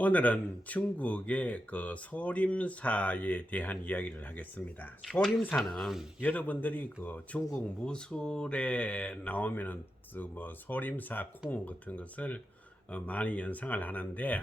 오늘은 중국의 그 소림사에 대한 이야기를 하겠습니다. 소림사는 여러분들이 그 중국 무술에 나오면은 그뭐 소림사 쿵 같은 것을 어, 많이 연상을 하는데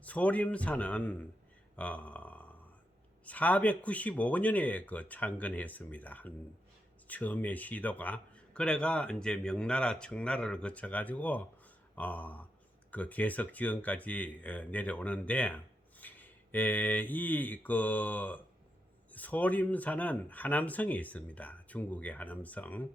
소림사는 어 495년에 그 창건했습니다. 한 처음에 시도가 그래가 이제 명나라 청나라를 거쳐 가지고 어, 그 계속 지금까지 에, 내려오는데 이그 소림사는 하남성에 있습니다. 중국의 하남성.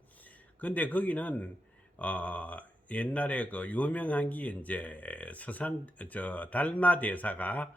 근데 거기는 어 옛날에 그 유명한 게 이제 서산 저 달마 대사가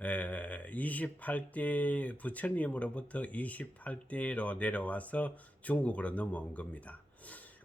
에, 28대 부처님으로부터 28대로 내려와서 중국으로 넘어온 겁니다.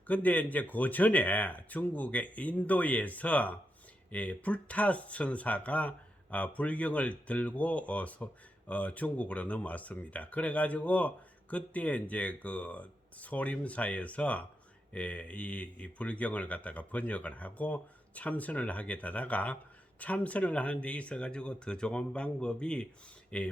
근데 이제 그 전에 중국의 인도에서 예, 불타선사가 아, 불경을 들고 어, 소- 어, 중국으로 넘어왔습니다. 그래가지고 그때 이제 그 소림사에서 예, 이, 이 불경을 갖다가 번역을 하고 참선을 하게 되다가 참선을 하는 데 있어 가지고 더 좋은 방법이 예,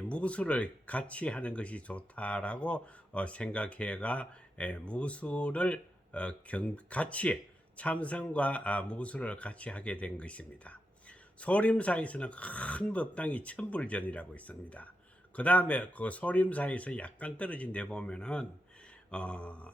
무술을 같이 하는 것이 좋다라고 어, 생각해가 예, 무술을 어, 경, 같이 참선과 아, 무술을 같이 하게 된 것입니다. 소림사에서는 큰 법당이 천불전이라고 있습니다. 그 다음에 그 소림사에서 약간 떨어진 데 보면은 어,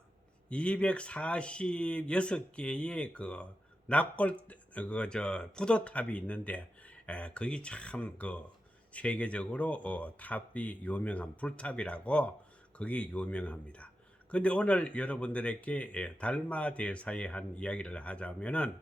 246개의 그 납골 그 저 부도탑이 있는데 에, 거기 참 그 세계적으로 어, 탑이 유명한 불탑이라고 거기 유명합니다. 근데 오늘 여러분들에게 예, 달마 대사에 한 이야기를 하자면은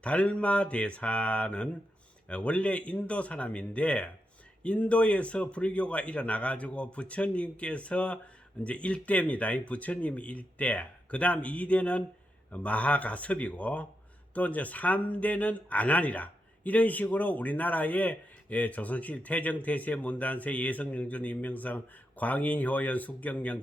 달마 대사는 어, 원래 인도 사람인데 인도에서 불교가 일어나 가지고 부처님께서 이제 1대입니다. 부처님이 1대. 그다음 2대는 마하가섭이고 또 이제 3대는 아난이라. 이런 식으로 우리나라의 예, 조선실 태정태세 문단세 예성영준 임명상 광인효연 숙경령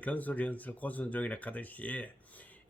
견술현술 고순종이라 하듯이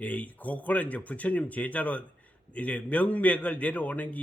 예, 그거는 이제 부처님 제자로 이제 명맥을 내려오는 게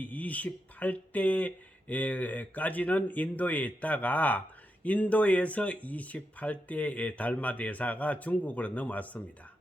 28대까지는 인도에 있다가 인도에서 28대 달마 대사가 중국으로 넘어왔습니다.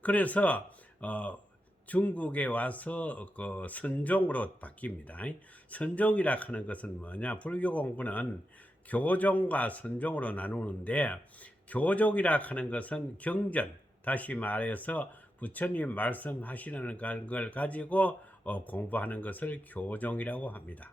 그래서 어, 중국에 와서 그 선종으로 바뀝니다. 선종이라 하는 것은 뭐냐? 불교 공부는 교종과 선종으로 나누는데 교종이라 하는 것은 경전, 다시 말해서 부처님 말씀하시는 걸 가지고 어, 공부하는 것을 교종이라고 합니다.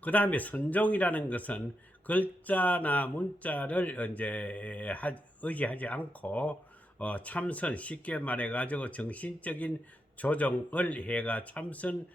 그 다음에 선종이라는 것은 글자나 문자를 이제 하- 의지하지 않고 어, 참선 쉽게 말해가지고 정신적인 조정을 해가 참선 어,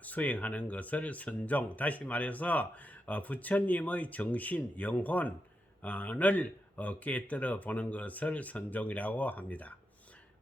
수행하는 것을 선종 다시 말해서 어, 부처님의 정신 영혼을 어, 깨뜨려 보는 것을 선종이라고 합니다.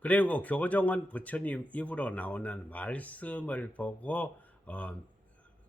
그리고 교종은 부처님 입으로 나오는 말씀을 보고 어,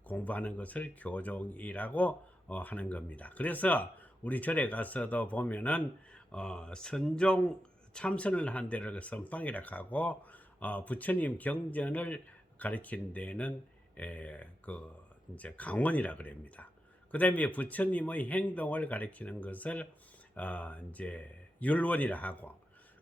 공부하는 것을 교종이라고 어, 하는 겁니다. 그래서 우리 절에 가서도 보면은 어, 선종 참선을 한 데를 선방이라 하고 어, 부처님 경전을 가리킨 데는 에, 그 이제 강원이라 그럽니다. 그다음에 부처님의 행동을 가리키는 것을 어, 이제 율원이라 하고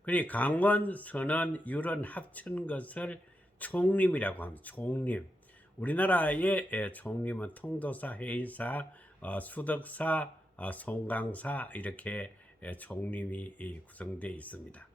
그리고 강원, 선원, 율원 합친 것을 총림이라고 합니다. 총림. 우리나라의 에, 총림은 통도사, 해인사, 어, 수덕사, 어, 송강사 이렇게 에, 총림이 이 구성되어 있습니다.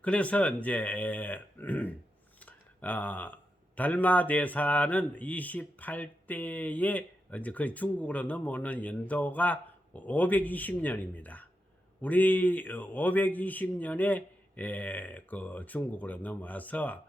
그래서 이제 에, 어, 달마 대사는 28대에 이제 그 중국으로 넘어오는 연도가 520년입니다. 우리 520년에 그 중국으로 넘어와서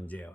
이제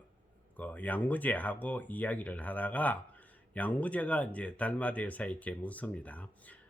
그 양무제하고 이야기를 하다가 양무제가 이제 달마 대사에게 묻습니다.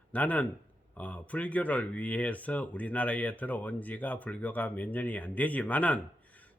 나는 어, 불교를 위해서 우리나라에 들어온 지가 불교가 몇 년이 안 되지만은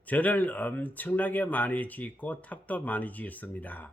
절을 엄청나게 많이 짓고 탑도 많이 짓습니다.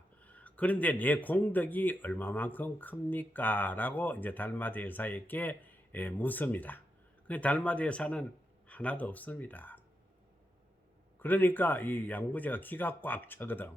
그런데 내 공덕이 얼마만큼 큽니까? 라고 이제 달마 대사에게 예, 묻습니다. 그 달마 대사는 하나도 없습니다. 그러니까 이 양부제가 기가 꽉 차거든.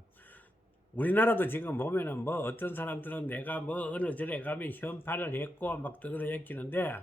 우리나라도 지금 보면은 뭐 어떤 사람들은 내가 뭐 어느 절에 가면 현판을 했고 막 떠들어 얘기는데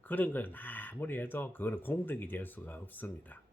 그런 건 아무리 해도 그거는 공덕이 될 수가 없습니다.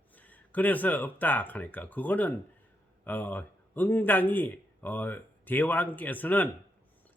그래서 없다 하니까 그거는 어, 응당이 어, 대왕께서는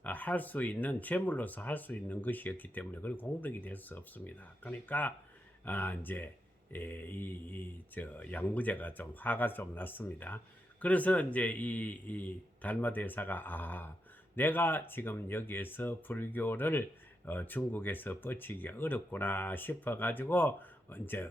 할 수 있는 제물로서 할 수 있는 것이었기 때문에 그건 공덕이 될 수 없습니다. 그러니까 아, 이제 예, 이, 이, 저, 양무제가 좀 화가 좀 났습니다. 그래서 이제 이, 이 달마 대사가, 아, 내가 지금 여기에서 불교를 어, 중국에서 뻗치기가 어렵구나 싶어가지고, 이제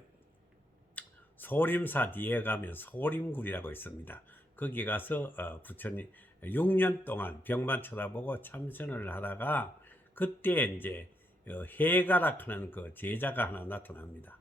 소림사 뒤에 가면 소림굴이라고 있습니다. 거기 가서 어, 부처님 6년 동안 벽만 쳐다보고 참선을 하다가 그때 이제 어, 해가라 하는 그 제자가 하나 나타납니다.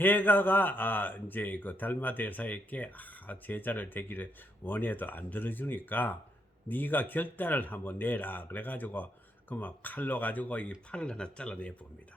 해가가 아, 이제 그 달마 대사에게 아, 제자를 되기를 원해도 안 들어주니까 네가 결단을 한번 내라 그래가지고 그막 칼로 가지고 이 팔을 하나 잘라내 봅니다.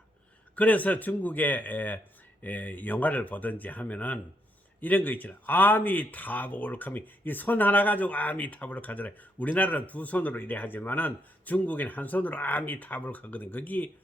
그래서 중국의 에, 에, 영화를 보든지 하면은 이런 거 있잖아. 아미타불하면 이손 하나 가지고 아미타불 하잖아요. 우리나라는 두 손으로 이래 하지만은 중국에는 한 손으로 아미타불 하거든. 거기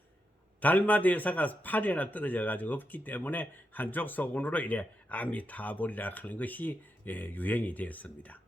달마 대사가 팔이 하나 떨어져 가지고 없기 때문에 한쪽 소군으로 이래 아미타불이라 하는 것이 예, 유행이 되었습니다.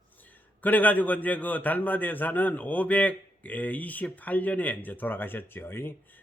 그래 가지고 이제 그 달마 대사는 528년에 이제 돌아가셨죠.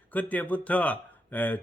그때부터 에,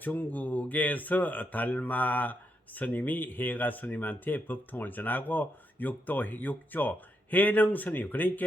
중국에서 달마 스님이 해가 스님한테 법통을 전하고 육도 육조 해능 스님 그러니까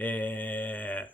에,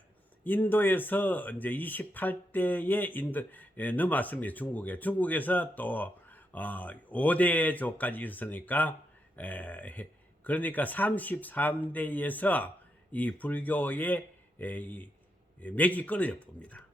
인도에서 이제 28대에 인도 에, 넘었습니다. 중국에 중국에서 또 어, 5대조까지 있으니까 에, 그러니까 33대에서 이 불교의 에, 이 맥이 끊어져 봅니다.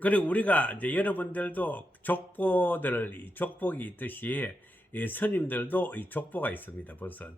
그리고 우리가 이제 여러분들도 족보들을 이 족복이 있듯이 이 스님들도 이 족보가 있습니다. 벌써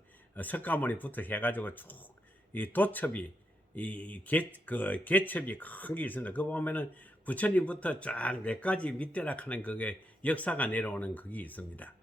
석가모니부터 해가지고 쭉 이 도첩이 이개그 개첩이 큰 게 있습니다. 그 보면은 부처님부터 쫙 몇 가지 밑에라 하는 그게 역사가 내려오는 그게 있습니다.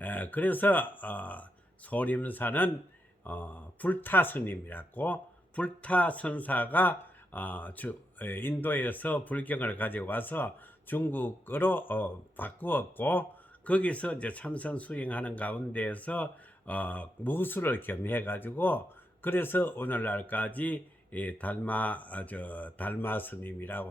에, 그래서 어, 소림사는 어, 불타스님이라고 불타선사가 어, 주, 에, 인도에서 불경을 가지고 와서 중국어로 어, 바꾸었고 거기서 이제 참선 수행하는 가운데에서 어, 무술을 겸해 가지고 그래서 오늘날까지 이 달마 아, 저 달마 스님이라고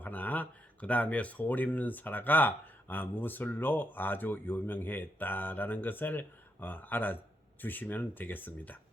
하나 그 다음에 소림사라가 아, 무술로 아주 유명했다라는 것을 어, 알아주시면 되겠습니다.